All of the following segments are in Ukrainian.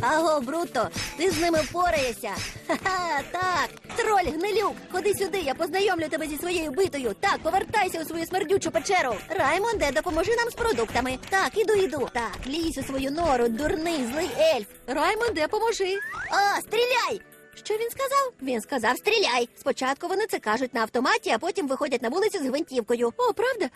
Аго, Бруто, ти з ними впораєшся. Ха-ха, так. Троль, гнилюк, ходи сюди, я познайомлю тебе зі своєю битою. Так, повертайся у свою смердючу печеру. Раймонде, допоможи нам з продуктами. Так, іду, іду. Так, лізь у свою нору, дурний, злий ельф. Раймонде, поможи. А, стріляй! Що він сказав? Він сказав стріляй. Спочатку вони це кажуть на автоматі, а потім виходять на вулицю з гвинтівкою. О, правда?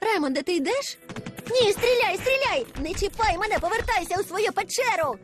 Раймонде, ти йдеш? Ні, стріляй, стріляй! Не чіпай мене, повертайся у свою печеру.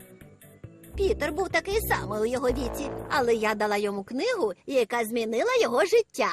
Пітер був такий самий у його віці, але я дала йому книгу, яка змінила його життя.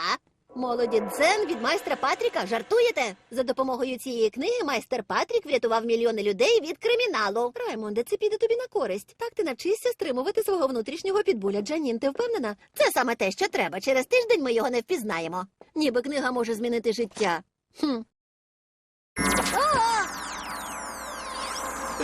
Молоді дзен від майстра Патріка. Жартуєте? За допомогою цієї книги майстер Патрік врятував мільйони людей від криміналу. Раймонде, це піде тобі на користь. Так ти навчишся стримувати свого внутрішнього підбуля. Джанін, ти впевнена? Це саме те, що треба. Через тиждень ми його не впізнаємо. Ніби книга може змінити життя. Хм.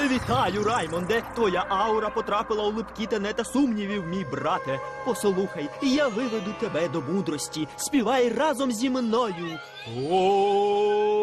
Вітаю, Раймонде! Твоя аура потрапила у липкі тенета сумнівів, мій брате. Послухай, я виведу тебе до мудрості. Співай разом зі мною. Ом!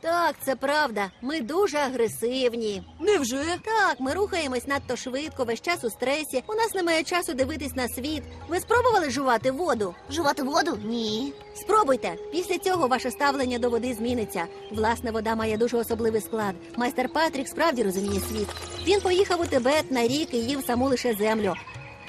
Так, це правда. Ми дуже агресивні. Невже? Так, ми рухаємось надто швидко, весь час у стресі. У нас немає часу дивитись на світ. Ви спробували жувати воду? Жувати воду? Ні. Спробуйте. Після цього ваше ставлення до води зміниться. Власне, вода має дуже особливий склад. Майстер Патрік справді розуміє світ. Він поїхав у Тибет на рік і їв саму лише землю.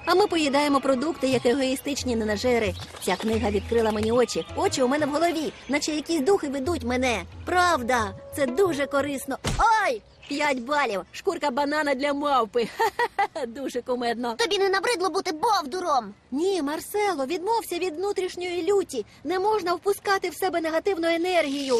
А ми поїдаємо продукти, як егоїстичні ненажери. Ця книга відкрила мені очі. Очі у мене в голові, наче якісь духи ведуть мене. Правда, це дуже корисно. Ой! П'ять балів. Шкурка банана для мавпи. Ха-ха-ха, дуже кумедно. Тобі не набридло бути бовдуром. Ні, Марсело, відмовся від внутрішньої люті. Не можна впускати в себе негативну енергію.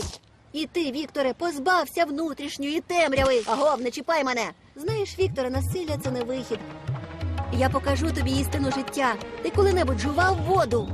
І ти, Вікторе, позбався внутрішньої темряви. Агов, не чіпай мене. Знаєш, Вікторе, насилля це не вихід. Я покажу тобі істину життя. Ти коли-небудь жував воду.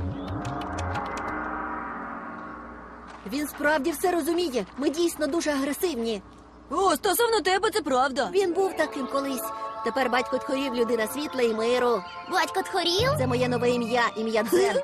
Він справді все розуміє. Ми дійсно дуже агресивні. О, стосовно тебе це правда. Він був таким колись. Тепер батько тхорів людина світла і миру. Батько тхорів? Це моє нове ім'я, ім'я Дзен.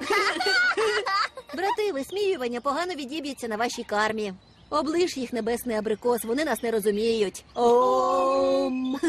Брати, висміювання погано відіб'ються на вашій кармі. Оближ їх небесний абрикос, вони нас не розуміють. Ом.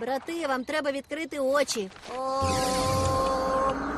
Брати, вам треба відкрити очі.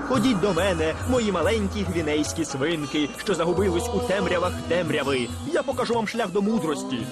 Ходіть до мене, мої маленькі гвінейські свинки, що загубились у темрявах темряви. Я покажу вам шлях до мудрості.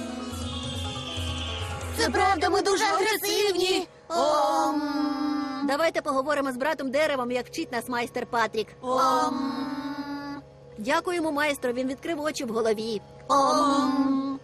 Це правда, ми дуже агресивні. Ом. Давайте поговоримо з братом деревом, як вчить нас майстер Патрік. Ом. Дякуємо майстру, він відкрив очі в голові. Ом.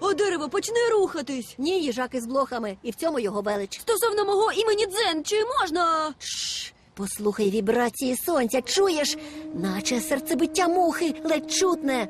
А дерево почне рухатись. Ні, їжак із блохами, і в цьому його велич. Стосовно мого імені Дзен, чи можна? Шш, послухай вібрації сонця, чуєш? Наче серцебиття мухи, ледь чутне.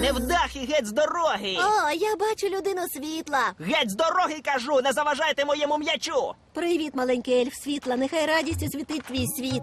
Невдахи геть з дороги! О, я бачу людину світла. Геть з дороги кажу, не заважайте моєму м'ячу! Привіт, маленький ельф світла. Нехай радістю світить твій світ.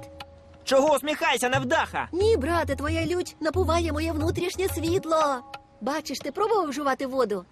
Чого усміхайся, невдаха? Ні, брате, твоя лють напуває моє внутрішнє світло. Бачиш, ти пробував жувати воду?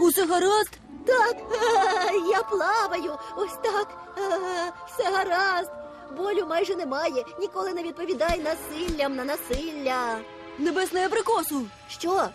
Усе гаразд? Так, а, я плаваю. Ось так. А, Все гаразд. Болю майже немає. Ніколи не відповідай насиллям на насилля. Небесне абрикосу. Що?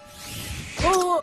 Ого!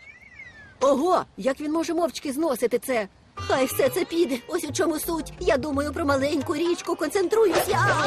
Ого! Як він може мовчки зносити це? Хай все це піде. Ось у чому суть. Я думаю про маленьку річку, концентруюсь. Я,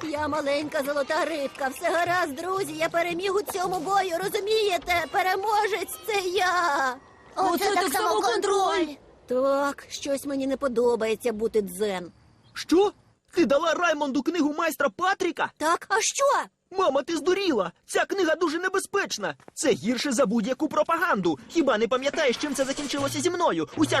я маленька золота рибка. Все гаразд, друзі. Я переміг у цьому бою. Розумієте? Переможець це я. Оце так самоконтроль. Так, щось мені не подобається бути дзен. Що? Ти дала Раймонду книгу майстра Патріка? Так, а що? Мама, ти здуріла! Ця книга дуже небезпечна. Це гірше за будь-яку пропаганду. Хіба не пам'ятаєш, чим це закінчилося зі мною? Уся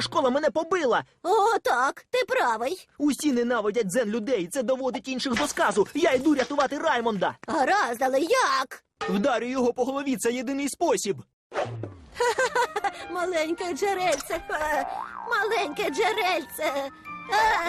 школа мене побила. О, так, ти правий. Усі ненавидять дзен людей. Це доводить інших до сказу. Я йду рятувати Раймонда. Гаразд, але як? Вдарю його по голові. Це єдиний спосіб. Маленьке джерельце. Е, Маленьке джерельце. Е,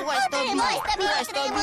Ось тобі, ось тобі.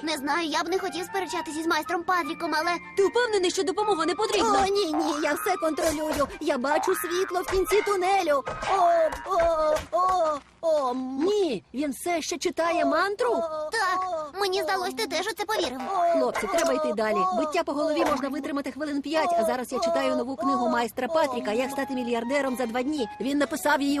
Не знаю, я б не хотів сперечатися з майстром Патріком, але Ти впевнений, що допомога не потрібна? О, ні, ні, я все контролюю. Я бачу світло в кінці тунелю. О, о, о, о. Ні, він все ще читає мантру. так, мені здалось, ти теж у це повірив. Хлопці, треба йти далі. Биття по голові можна витримати хвилин п'ять, а зараз я читаю нову книгу майстра Патріка Як стати мільярдером за два дні. Він написав її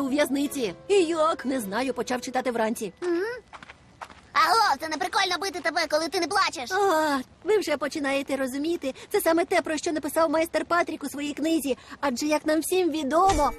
у в'язниці. І як? Не знаю, почав читати вранці. Алло, це не прикольно бити тебе, коли ти не плачеш. А, ви вже починаєте розуміти. Це саме те, про що написав майстер Патрік у своїй книзі. Адже як нам всім відомо.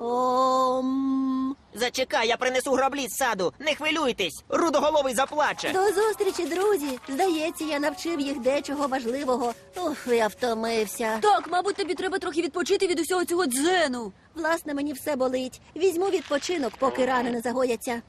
Ом... Зачекай, я принесу граблі з саду. Не хвилюйтесь. Рудоголовий заплаче. До зустрічі, друзі. Здається, я навчив їх дечого важливого. Ух, я втомився. Так, мабуть, тобі треба трохи відпочити від усього цього дзену. Власне, мені все болить. Візьму відпочинок, поки рани не загояться.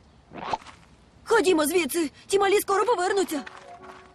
Ходімо звідси, ті малі скоро повернуться.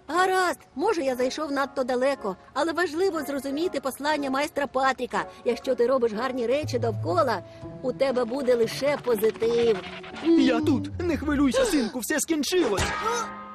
Гаразд, може, я зайшов надто далеко, але важливо зрозуміти послання майстра Патріка. Якщо ти робиш гарні речі довкола, у тебе буде лише позитив. Я тут. Не хвилюйся, синку, все скінчилось.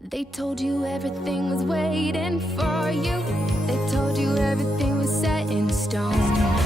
They told you everything was waiting for you. They told you everything was set in stone. You're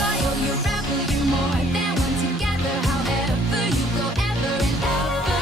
royal, you you're more than one together. However, you go ever and ever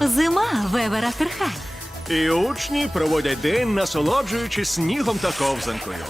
after. Зима в Еверафтерхай. І учні проводять день, насолоджуючись снігом та ковзанкою.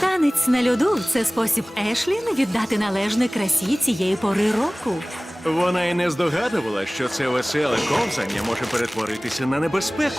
Танець на льоду це спосіб Ешлін віддати належне красі цієї пори року. Вона й не здогадувала, що це веселе ковзання може перетворитися на небезпеку.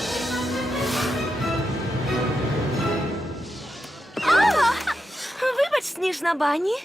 Вибач, сніжна бані.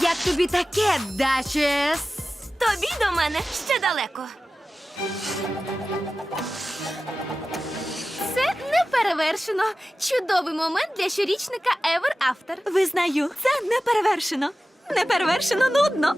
Як тобі таке, Дачес? Тобі до мене ще далеко. Це не перевершено. Чудовий момент для щорічника Ever After. Визнаю, це не перевершено. Не перевершено нудно.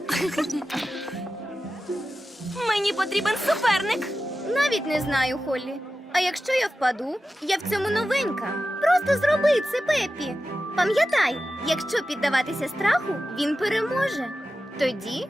Мені потрібен суперник. Навіть не знаю, Холлі. А якщо я впаду, я в цьому новенька. Просто зроби це, Пеппі. Пам'ятай, якщо піддаватися страху, він переможе. Тоді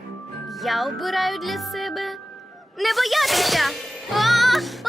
я обираю для себе не боятися. А! А!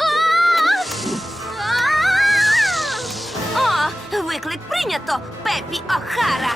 А! О, виклик прийнято, Пеппі Охара.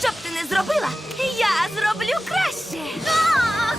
Що б ти не зробила, я зроблю краще. А!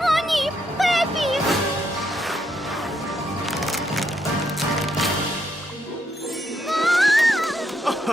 О, ні, Пепі!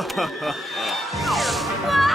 Гаразд,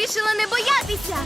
вирішила не боятися.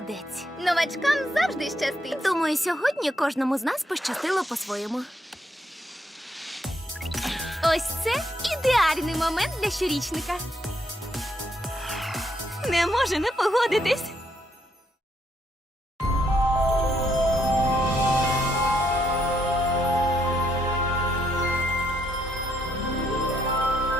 Молодець. Новачкам завжди щастить. Думаю, сьогодні кожному з нас пощастило по-своєму. Ось це ідеальний момент для щорічника. Не може не погодитись.